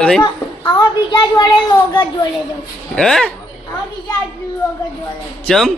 આવા બીજા જોડે લોગ જોડે જવું હે? આવા બીજા લોગ જોડે ચમ?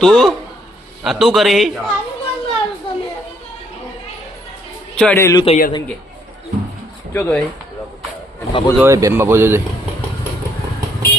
તું? આ તું કરે હે? આવું મન મારું તમે. ચો એડે એલું તૈયાર થઈ કે. ચો તો બાપો જો બેન બાપો જોજે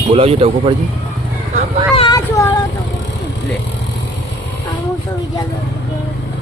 બોલાવજો ટવકો પડજી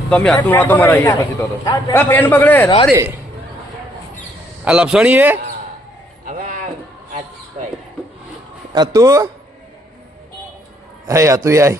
તમે હાથું વાતો મારા અહીંયા પછી તો તો. આ પેન બગડે રા આ લપસણી હે. આ તું? હે આ તું આય.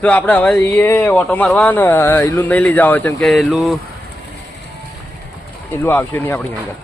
તો આપણે હવે એ ઓટો મારવા ને એલું નહીં લઈ જાવ કેમ કે એલું એલું આવશે નહીં આપણી અંદર.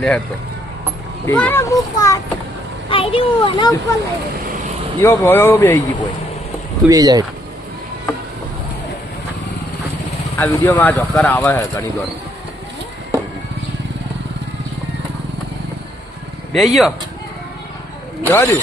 લે તો. યો ભયો બે ગઈ કોઈ તું બે જાય. આ વિડીયોમાં આ ચોક્કર આવે છે ઘણી ઘર બે ગયો? દઉં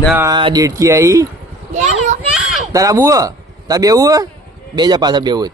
ના ડેટકી આવી. તારા બુ તારા બેવું? બે જા પાછા બેવું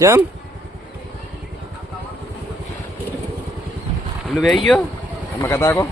ચમ પેલું બે ગયો એમાં કતા કો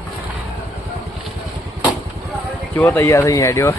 કેવો તૈયાર થઈ હેડ્યો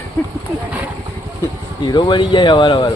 હીરો બની જાય અવાર અવાર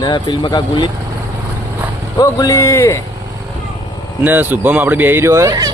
ના ફિલ્મ કા ગુલી ઓ ગુલી ને શુભમ આપણે બે રહ્યો હે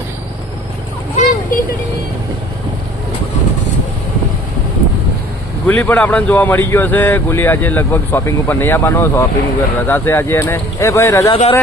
ગુલી પણ આપણને જોવા મળી ગયો છે ગુલી આજે લગભગ શોપિંગ ઉપર નહીં આવવાનો. શોપિંગ ઉપર રજા છે આજે એને એ ભાઈ રજા તારે?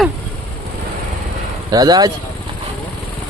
રજા આજ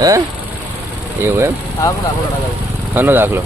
હે? એવું એમ? હનો દાખલો.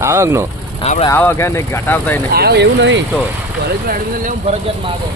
આવકનો? આપણે આવક હે ને ઘટાડતા ને એવું નહીં. તો. કોલેજમાં એડમિશન લેવું ફરજિયાત માગો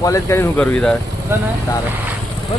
કોલેજ કરીને શું કરવી તારે? તારે.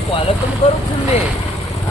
કોલેજ તો કરું છું ને.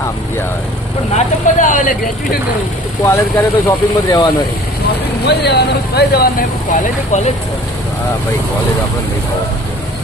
આમ જે આવે પણ નાટક મજા આવે એટલે ગ્રેજ્યુએશન કરું. કોલેજ કરે તો શોપિંગમાં જ રહેવાનું છે. શોપિંગ હોય રહેવાનું કઈ જવાનું નહીં કોલેજ કોલેજ છે. હા ભાઈ કોલેજ આપણે નહીં ખાવા.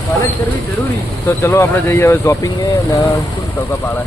કોલેજ કરવી જરૂરી તો ચલો આપણે જઈએ હવે શોપિંગ ને શું ટકા પાડે?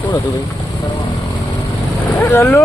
કોણ હતું ભાઈ? ચલો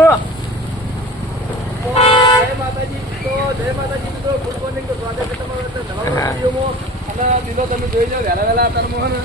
જય માતાજી તો મિત્રો ગુડ મોર્નિંગ તો સ્વાગત છે તમારું નવા વિડીયોમાં. અને દિલો તમે જોઈ લો વહેલા વહેલા અત્યારમાં ને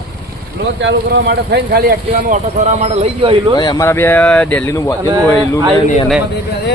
બ્લોગ ચાલુ કરવા માટે થઈને ખાલી એક્ટિવાનું ઓટો ફરવા માટે લઈ ગયો ઈલો. ભાઈ અમારા બે દિલ્હી નું બોતેલું હોય ઇલ્લુ ને અને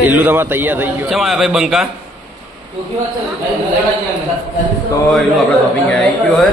એને તમારે તૈયાર થઈ ગયો. ચમ ભાઈ બંકા? તો એનું આપણે શોપિંગ આવી ગયું હોય.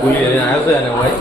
ગુલી લઈને આવ્યો છે અને ભાઈ.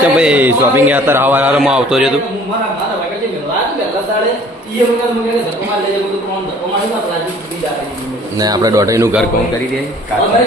ચમ ભાઈ શોપિંગ અત્યારે હવા આવતો રહ્યો તું? ને આપણે દોઢાઈનું ઘર કોમ કરી દે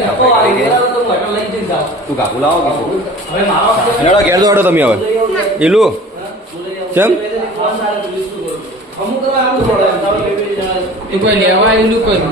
સફાઈ કરી દે. તું કાકુ લાવો કે શું? ઘેર દોડો તમે હવે. ઇલ્લુ કેમ? કોઈ લેવા કોઈ કરું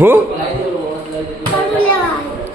હું?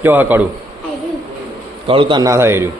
કેવા કડું આઈડી કડું તાર ના થાય રહ્યું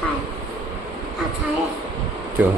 થાય. આ થાય. કેવો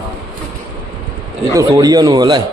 એ તો સોડિયાનું હલાય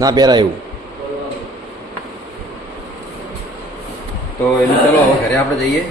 ના પહેરાય એવું. તો એનું ચલો હવે ઘરે આપણે જઈએ.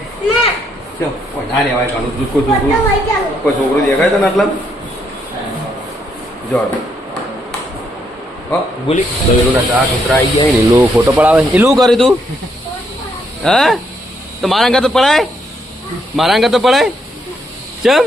કોઈ ના લેવાય કાનું દૂધ કોઈ છોકરું. કોઈ છોકરું દેખાય તને આટલા? જો હો બોલી. દવેલું ના ચા કૂતરા આવી ગયા ને એલું ફોટો પડાવે એલું કરી તું? હે? તો મારા અંગા તો પડાય? મારા અંગા તો પડાય? ચમ?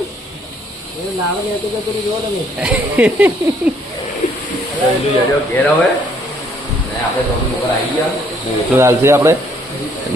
એટલું ચાલશે આપણે?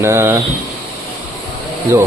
ને જો,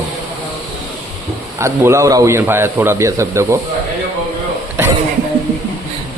આજ બોલાવરાવું એને ભાઈ થોડા બે શબ્દ કો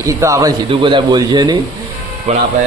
એ તો આપણે સીધું બધા બોલશે નહીં, પણ આપણે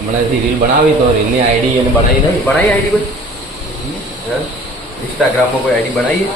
હમણાંથી રીલ બનાવી તો રીલની આઈડી એને બનાવી નથી બનાવી આઈડી કોઈ? ઇન્સ્ટાગ્રામમાં કોઈ આઈડી બનાવીએ?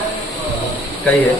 કઈ હે?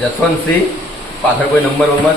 જસવંતસિંહ પાછળ કોઈ નંબર વંબર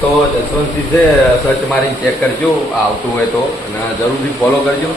તો જસવંતસિંહ છે સર્ચ મારીને ચેક કરજો આવતું હોય તો. અને જરૂરથી ફોલો કરજો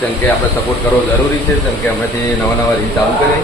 કેમ કે આપણે સપોર્ટ કરવો જરૂરી છે કેમ કે હમણાંથી નવા નવા રીલ ચાલુ કરીએ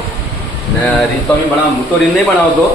ને રીલ તો અમે બનાવ હું તો રીલ નહીં બનાવતો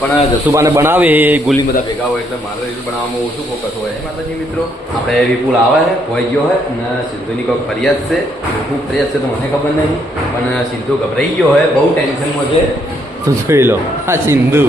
પણ જસુબાને બનાવે એ ગુલી બધા ભેગા હોય એટલે મારે રીલ બનાવવામાં ઓછું ફોકસ હોય. હે માતાજી મિત્રો? આપણે વિપુલ આવે છે હોય ગયો હોય અને સિંધુની કોઈ ફરિયાદ છે? ખૂબ ફરિયાદ છે તો મને ખબર નહીં, પણ સિંધુ ગભરાઈ ગયો હોય બહુ ટેન્શનમાં છે. તું જોઈ લો, આ સિંધુ.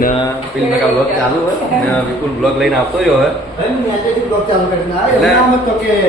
ને પેલી નકા બ્લોગ ચાલુ હોય, ને વિપુલ બ્લોગ લઈને આવતો હોય એટલે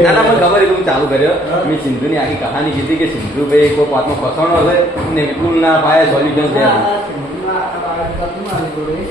ના ના હતું ચાલુ કર્યો. મેં સિંધુની આખી કહાની કીધી કે સિંધુ ભાઈ કોઈ વાતમાં ફસાણો હશે ને વિપુલના પાસે સોલ્યુશન છે?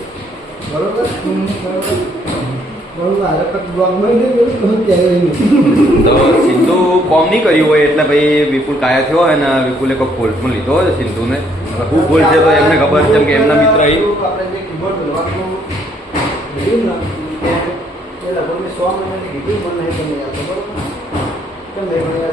તો સિંધુ કોમ નહીં કર્યું હોય એટલે ભાઈ વિપુલ કાયા થયો હોય ને વિપુલે કોઈ પણ લીધો હોય સિંધુને. ને શું ભૂલ છે તો એમને ખબર છે કે એમના મિત્ર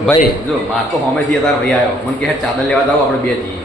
ભાઈ જો માર તો હોમેથી અત્યારે ભાઈ આવ્યો મને કે ચાદર લેવા જાવ આપણે બે જઈએ.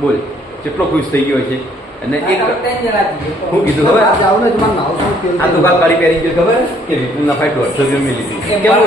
બોલ કેટલો ખુશ થઈ ગયો છે? અને એક હું કીધું ખબર? આ દુકાન કાળી પહેરી ગયો ખબર? કે વિપુલના ભાઈ દોઢસો રૂપિયા મેં લીધી કેવું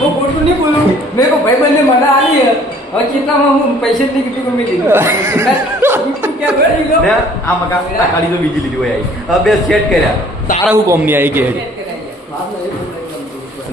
હું ખોટું નહીં બોલું. મેં કહું ભાઈ બંને મને આવી. હવે કેટલામાં હું પૈસે જ નહીં કીધું કે મેં લીધું? તું ક્યાં ગયો લીધો? ને આ મકાન કાળી તો બીજી લીધી હોય આવી હવે બે સેટ કર્યા. તારા હું કોમની આવી કે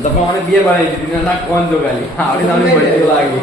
તો બે બનાવી દીધી ને ના કોણ જો ગાલી આવડી નાની પડી લાગી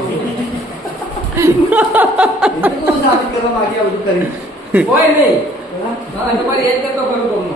કોઈ નહીં. તમારી ખરું.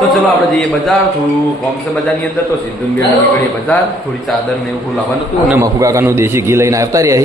તો ચલો આપણે જઈએ બજાર થોડું કોમ બજારની અંદર. તો સિંધુ નીકળીએ બજાર. થોડી ચાદર ને એવું લાવવાનું હતું. અને મફુ કાકાનું દેશી ઘી લઈને આવતા રહ્યા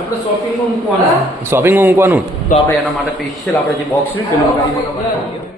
આપણે શોપિંગમાં મૂકવાના. શોપિંગમાં મૂકવાનું? તો આપણે એના માટે સ્પેશિયલ આપણે જે બોક્સ છે પેલું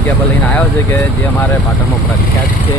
જગ્યા પર લઈને આવ્યો છે કે જે અમારે પાટણમાં પ્રખ્યાત છે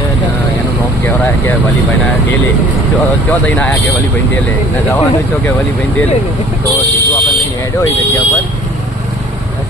એનું નામ કહેવાય કે વલીભાઈના ડેલે. ક્યો થઈને આવ્યા કે વલીભાઈ ડેલે. ને જવાનું છો કે વલીભાઈ ડેલે. તો સીધું આપણે લઈને હેડ્યો એ જગ્યા પર.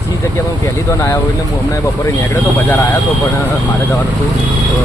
સી જગ્યા પર હું પહેલી તો ના આવ્યો એટલે હું હમણાં બપોરે નીકળ્યો તો બજાર આવ્યો તો પણ મારે જવાનું હતું. તો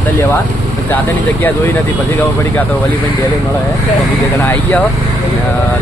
આ લેવા. ચાદરની જગ્યા જોઈ નથી. પછી ખબર પડી ગયા તો વલીભાઈ ડેલે મળે. બીજા જણા આવી ગયા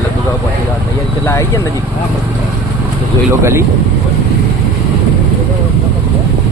લગભગ પહોંચી ગયા તૈયાર કેટલા આવી ગયા નથી જોઈ લો ગલી.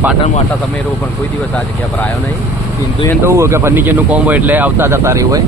પાટણમાં આટલા સમય રહું પણ કોઈ દિવસ આ જગ્યા પર આવ્યો નહીં. એમ તો એવું હોય કે ફર્નિચરનું કોમ હોય એટલે આવતા જતા રહ્યું હોય.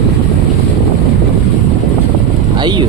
આવી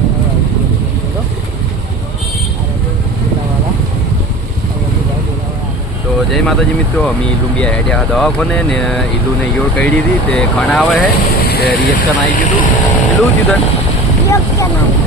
તો જય માતાજી મિત્રો અમે લુંબિયા હેડ્યા દવાખાને ને ઈલુને યોળ કહી દીધી. તે ખાણા આવે છે. તે રિએક્શન આવી ગયું હતું. એટલું જીધન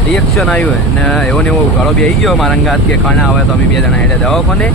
રિએક્શન આવ્યું. ને એવો ને એવો ઉઘાડો બી આવી ગયો મારા અંગાત કે ખાણા આવે તો અમે બે જણા હેડ્યા દવાખાને.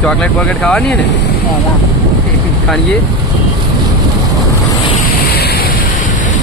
ચોકલેટ બોકલેટ ખાવાની ને? ખાણીએ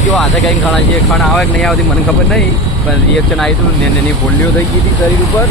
જો આજે કંઈ ખાણા છે ખાણ આવે કે નહીં આવતી મને ખબર નહીં. પણ રિએક્શન આવ્યું હતું ને એની પોલિયો થઈ ગઈ હતી શરીર ઉપર.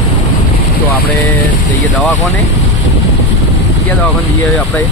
તો આપણે જઈએ દવાખાને. ક્યાં દવાખાને જઈએ આપણે?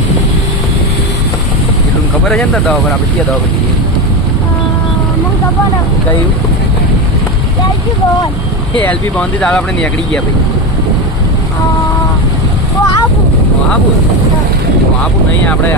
એટલું ખબર છે ને દવાખાને? આપણે ક્યાં દવાખાને જઈએ? કયું એલપી ભવનથી દાળ આપણે નીકળી ગયા ભાઈ. મહાપુર? મહાપુર નહીં આપણે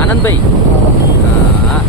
આનંદભાઈ? હા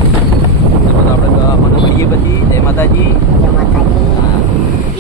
તો આપણે દવાખાને મળીએ પછી. જય માતાજી.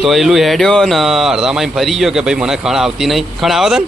તો એલું હેડ્યો ને અડધામાં ફરી ગયો કે ભાઈ મને ખણ આવતી નહીં. ખણ આવે તને.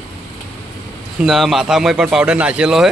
ના માથામાં પણ પાવડર નાખેલો હે.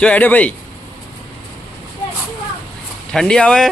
જો હેડ્યો ભાઈ. ઠંડી આવે?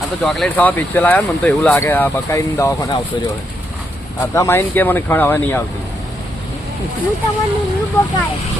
આ તો ચોકલેટ ખાવા આવ્યા ને મને તો એવું લાગે આ બકાઈને દવાખાને આવતો રહ્યો છે. માઈન કે મને ખણ હવે નહીં આવતી.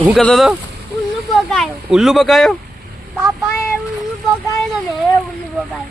હું કરતો હતો? ઉલ્લુ બકાયો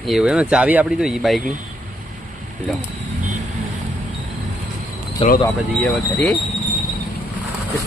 એવું એમ ચાવી આપણી તો એ બાઇકની લો. ચલો તો આપણે જઈએ હવે ઘરે.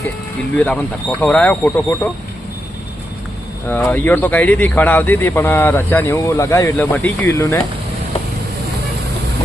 કે ઇલ્લુએ આપણને ધક્કો ખવડાયો ખોટો ખોટો. ઈયળ તો કાઢી હતી ખણ આવતી હતી પણ રસ્યા ને એવું લગાવ્યું એટલે મટી ગયું ઇલ્લુને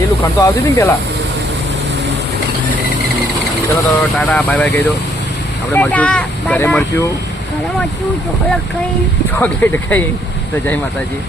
એલું ખણ તો આવતી હતી ને પેલા? ચલો તો ટાટા બાય બાય કહી દો. આપણે મળશું ઘરે. મળશું. ચોકલેટ ખાઈ. તો જય માતાજી.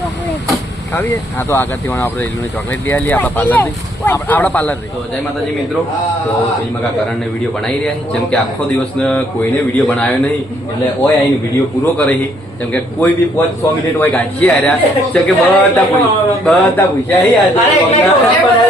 ચોકલેટ. ખાવીએ. હા તો આગળથી પણ આપણે રેલવેની ચોકલેટ લઈ આવીએ આપણા પાર્લરથી. આપ- આપણા પાર્લરથી. તો જય માતાજી મિત્રો. તો ફિલ્મકા કરણને વીડિયો બનાવી રહ્યા છે. જેમ કે આખો દિવસ કોઈને વીડિયો બનાવ્યો નહીં એટલે ઓય આવીને વીડિયો પૂરો કરે છે. જેમ કે કોઈ બી પાંચ છ મિનિટ હોય ગાંઠી આવ્યા જેમ કે બધા બધા પૂછ્યા હી આજે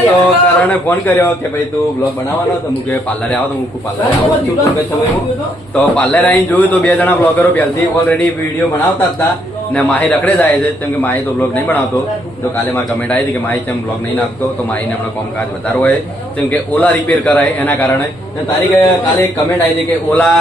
તો કરણે ફોન કર્યો કે ભાઈ તું બ્લોગ બનાવવાનો તો હું કે પાર્લરે આવો તો હું પાર્લરે આવો છું. તો પાર્લરે આવીને જોયું તો બે જણા બ્લોગરો પહેલથી ઓલરેડી વીડિયો બનાવતા હતા. ને માહી રખડે જાય છે કેમ કે માહી તો બ્લોગ નહીં બનાવતો. તો કાલે મારે કમેન્ટ આવી હતી કે માહી તેમ બ્લોગ નહીં નાખતો તો માહીને આપણે કામકાજ વધારો હોય. કેમ કે ઓલા રિપેર કરાય એના કારણે. ને તારી કાલે એક કમેન્ટ આવી હતી કે ઓલા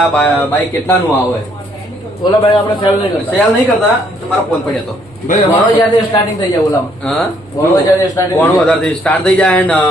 બાઈક કેટલાનું આવે? ઓલા ભાઈ આપણે સેલ નહીં કરતા. સેલ નહીં કરતા? મારો ફોન પડ્યો હતો મારો યાદ સ્ટાર્ટિંગ થઈ જાય ઓલામાં. હા? પોણો હજારથી starting પોણો થઈ જાય. હજારથી start થઈ જાય ને અ,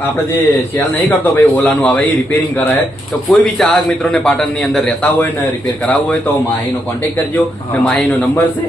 આપણે જે સેલ નહીં કરતો ભાઈ ઓલાનું આવે એ રિપેરિંગ કરાય. તો કોઈ બી ચાહક મિત્રોને પાટણની અંદર રહેતા હોય ને રિપેર કરાવવું હોય તો માહીનો કોન્ટેક્ટ કરજો ને માહીનો નંબર છે.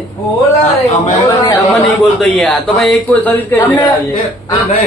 અમે- નહીં બોલતો યાર તો ભાઈ એક કોઈ સર્વિસ કરી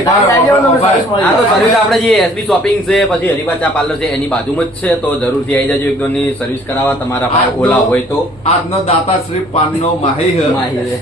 હા તો સર્વિસ જે એસબી શોપિંગ છે પછી હરિભા ચા પાર્લર છે એની બાજુમાં જ છે તો જરૂરથી આવી જજો એકદમની સર્વિસ કરાવવા તમારા ભાઈ ઓલા હોય તો. આજનો દાતાશ્રી પાનનો માહી હે. માહી છે.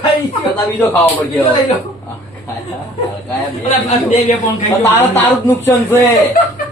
ખાઈ ગયો. બીજો ખાવો પડશે હવે. લઈ લો. કયા બે? બે બે ફોન ખાઈ ગયો. તારે તારું નુકસાન છે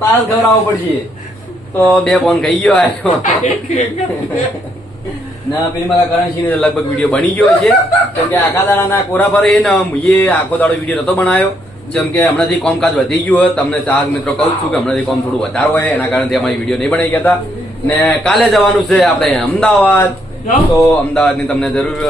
તારે જ પડશે તો બે ફોન ખાઈ ગયો ના પેલી મારા કરણસિંહ લગભગ વીડિયો બની ગયો છે કેમ કે આખા દાડાના કોરા પર એ ને આખો દાડો વીડિયો નતો બનાવ્યો જેમ કે હમણાંથી કામકાજ વધી ગયું હોય તમને ચાર મિત્રો કહું છું કે હમણાંથી કામ થોડું વધારે હોય એના કારણે અમારી વીડિયો નહીં બનાવી ગયા હતા ને કાલે જવાનું છે આપણે અમદાવાદ તો અમદાવાદની તમને જરૂર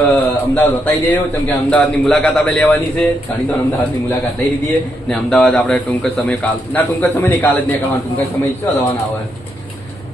અમદાવાદ બતાવી દેજો કેમ કે અમદાવાદની મુલાકાત આપણે લેવાની છે. ઘણી તો અમદાવાદની મુલાકાત લઈ લીધી ને અમદાવાદ આપણે ટૂંક સમય કાલ ના ટૂંક સમય નહીં કાલે જ નીકળવાનું ટૂંક સમય ચો જવાના આવે.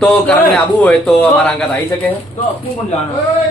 તો કારણ આબુ હોય તો અમારા અંગાત આવી શકે.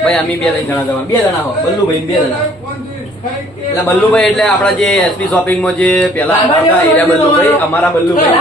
ભાઈ અમે બે ત્રણ જણા જવા બે જણા હો બલ્લુ ભાઈ બે જણા. એટલે બલ્લુભાઈ એટલે આપડા જે એસપી શોપિંગમાં જે પેલા એરિયા બલ્લુભાઈ. અમારા બલ્લુભાઈ.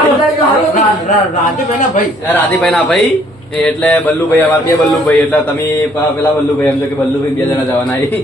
રાધીભાઈ ના ભાઈ. એટલે બલ્લુભાઈ અમારા બે બલ્લુભાઈ એટલે તમે પેલા બલ્લુભાઈ સમજો કે બલ્લુભાઈ બે જણા જવાના છે.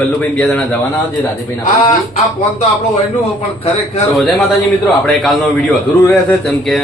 બલ્લુભાઈ બે જણા જવાના છે રાધીભાઈ ના આ ફોન તો આપણો વયનું હો, પણ ખરેખર જય માતાજી મિત્રો આપણે કાલનો વીડિયો અધૂરું રહેશે જેમ કે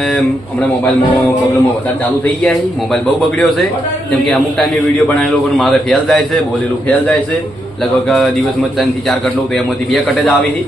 હમણાં મોબાઈલમાં પ્રોબ્લેમો વધારે ચાલુ થઈ ગયા છે મોબાઈલ બહુ બગડ્યો છે. જેમ કે અમુક ટાઈમે વીડિયો બનાવેલો પણ મારે ફેલ જાય છે બોલેલું ફેલ જાય છે. લગભગ દિવસમાં ત્રણથી ચાર કટલું તો એમાંથી બે કટ જ આવી કે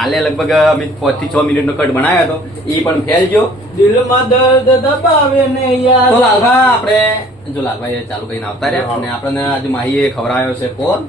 આલે લગભગ અમે પાંચથી છ મિનિટનો કટ બનાવ્યો હતો. એ પણ ફેલ ગયો. દિલમાં દર્દ દબાવે ને યાર. તો લાલભા આપણે જો લાલભાઈ ચાલુ કરીને આવતા રહ્યા અને આપણને આજે માહીએ ખવડાવ્યો છે ફોન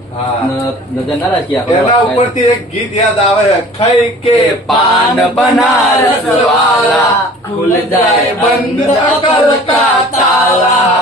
નજર ના રાખીએ એના આપણે ઉપરથી એક ગીત યાદ આવે ખઈ કે કે પાન બનારસ વાલા ખુલ જાય બંધ અકલ તાલા.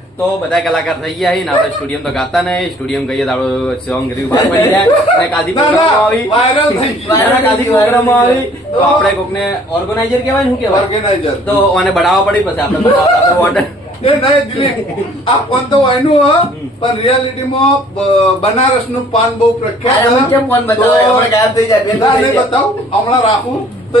તો બધા કલાકાર થઈ ગયા ને આપણે સ્ટુડિયમ તો ગાતા નહીં. સ્ટુડિયમ ગઈએ તો આપણો સોંગ રિવ્યુ બહાર પડી જાય. અને કાદી ના, આવી. ના, ના, પ્રોગ્રામમાં આવી. તો આપણે કોકને ઓર્ગેનાઇઝર કહેવાય શું કહેવાય? ઓર્ગેનાઇઝર તો આને બઢાવવા પડી પછી આપણે બઢાવવા- આપણે order એ નહીં, દિલીપ, આ ફોન તો વયનું હો, પણ રિયાલિટીમાં બ- બનારસનું પાન બહુ પ્રખ્યાત કેમ ફોન બતાવે? ગાયબ થઈ ના, જાય. બતાવું. હમણાં રાખું. તો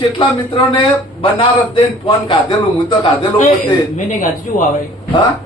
કેટલા મિત્રોને બનારસ જઈને ફોન કાઢેલું હું તો કાઢેલો પોતે. મેને ગાતું આવે.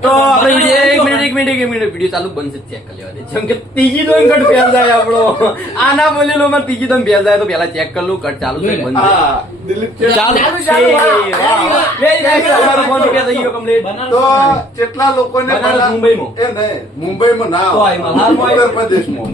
તો આપણે એક મિનિટ એક મિનિટ એક મિનિટ વીડિયો ચાલુ બનશે ચેક કરી લેવા દે જેમ કે ત્રીજી દો કટ ફેલ જાય આપણો. આ ના બોલેલો માં ત્રીજી દો ફેલ જાય તો પેલા ચેક કરી લઉં કટ ચાલુ છે બંધ હા દિલીપ ચાલુ. ચાલુ. તો કેટલા લોકોને મુંબઈમાં? એ નહીં મુંબઈમાં ના ઉત્તર પ્રદેશમાં.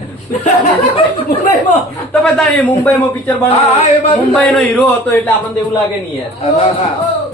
તો બધા એ મુંબઈમાં પિક્ચર એ મુંબઈનો હીરો હતો એટલે આપણને એવું લાગે નહીં યાર. ના, ના.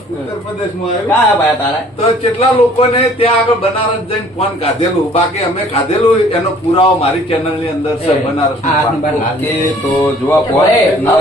ઉત્તર પ્રદેશમાં આવ્યું. ક્યાં ભાઈ તારા? તો કેટલા લોકોને ત્યાં આગળ બનારસ જઈને ફોન કાઢેલું? બાકી અમે કાઢેલું એનો પુરાવો મારી ચેનલની અંદર છે બનારસ આ નંબર લાલ. ઓકે. તો જોવા ફોન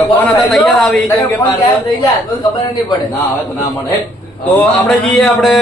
ફોન હતા તૈયાર આવી કે પાર્સલ થઈ જાય તો ખબર નહીં પડે. ના હવે તો ના મળે. તો આપણે જઈએ આપણે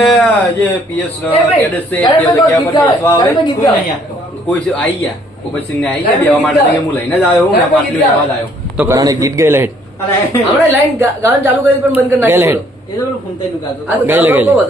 જે પીએસ એ છે તે જગ્યા પર બેસવા આવે. ગાડી માં ગીત ગાઓ. કોઈ આઈ આવી ગયા? ભૂપતસિંહ ને આવી ગયા. બેવા માટે ગીત તો હું લઈને જ આવ્યો હું પાટલી ગીત લેવા જ આવ્યો. તો કરણ ગીત ગઈ લે હમણાં લાઈન ગાવાનું ચાલુ કરી પણ બંધ કરી હતું.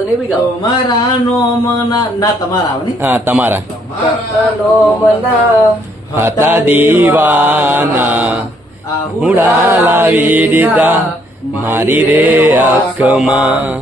ને એ બી ગાઓ. તમારા નોમના ના તમારા આવે ને? હા તમારા. હતા દીવાના. હુડા લાવી દીધા. મારી રે આંખમાં.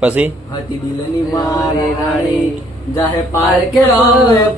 પછી? હતી દિલની મારી રાણી. જાહે પાર કે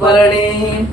પરણી.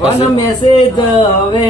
પણ મેસેજ હવે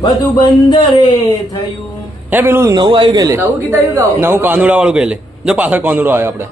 બધું બંધ રે થયું. હે પેલું નવું આવ્યું ગયેલે નવું ગીત આવ્યું ગાઓ. નવું કાનુડા વાળું ગયેલે જો પાછળ કાનુડો આવ્યો આપણે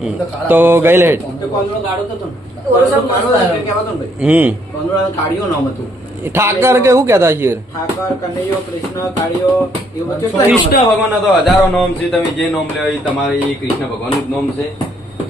હમ. તો ગઈ લે તો કોનુડો ગાડો તો હતો ને. ઓલો સાહેબ કોનુડો મસ્ત આવ્યો. કહેવાતો ને ભાઈ? હમ. કોનુડો કાઢ્યો નામ હતું. ઠાકર કે શું કેતા છે ઠાકર કનૈયો કૃષ્ણ કાળિયો ભગવાન તો હજારો નામ છે. તમે જે નામ લેવા એ તમારે એ કૃષ્ણ ભગવાનનું નું નામ છે.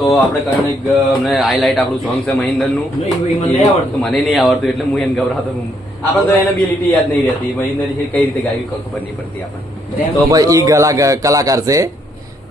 તો આપણે કહ્યું એક અમને હાઈલાઇટ આપણું સોંગ છે મહિન્દરનું. નું મને નહીં આવડતું. મને નહીં આવડતું એટલે હું એને ગભરાતો હું આપણે તો એને બિલિટી યાદ નહીં રહેતી. મહિન્દર કઈ રીતે ગાવી ખબર નહીં પડતી આપણને. તો ભાઈ ઈ કલા કલાકાર છે.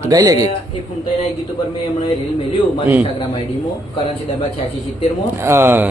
ગઈ લે કે એ ફૂમતાઈના ગીત ઉપર મેં હમણાં રીલ મેલ્યું મારી ઇન્સ્ટાગ્રામ આઈડી મો કરન્સી દરબાર છ્યાસી મો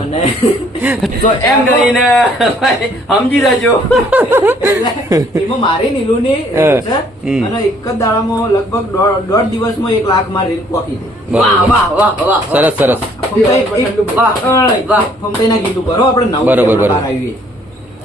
અને તો એમ કરીને સમજી જજો એમાં મારી છે હમ. અને એક જ દાડામાં લગભગ દોઢ- દોઢ દિવસમાં એક લાખમાં રીલ પોકી દે. વાહ વાહ વાહ વાહ સરસ સરસ ફૂમતાઈ વાહ ગીત ઉપર હો આપણે નવું બરોબર, બરોબર. આવ્યું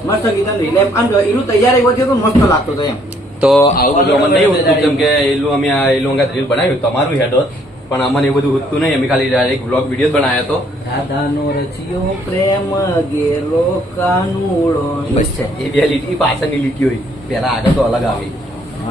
મસ્ત ગીત અને રીલ એમ આમ એનું તૈયાર એવો થયો તો મસ્ત લાગતો હતો એમ તો આવું બધું અમને નહીં હોતું કેમ કે એલું અમે આ એલું અંગાત રીલ બનાવ્યું તમારું હેડ હોત. પણ અમને એ બધું હોતું નહીં. અમે ખાલી ડાયરેક્ટ બ્લોગ વીડિયો બનાવ્યો હતો રાધાનો રચિયો પ્રેમ ગેલો કાનુડો. બસ એ બે લીટી પાછળની લીટી હોય. પેલા આગળ તો અલગ આવી.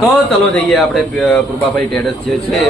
તો ચલો જઈએ આપણે કૃપાભાઈ ટેડસ જે છે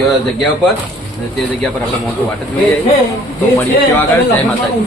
એ જગ્યા ઉપર. તે જગ્યા પર આપણે મોટું વાટ જોઈએ તો મળીએ આગળ. જય માતાજી.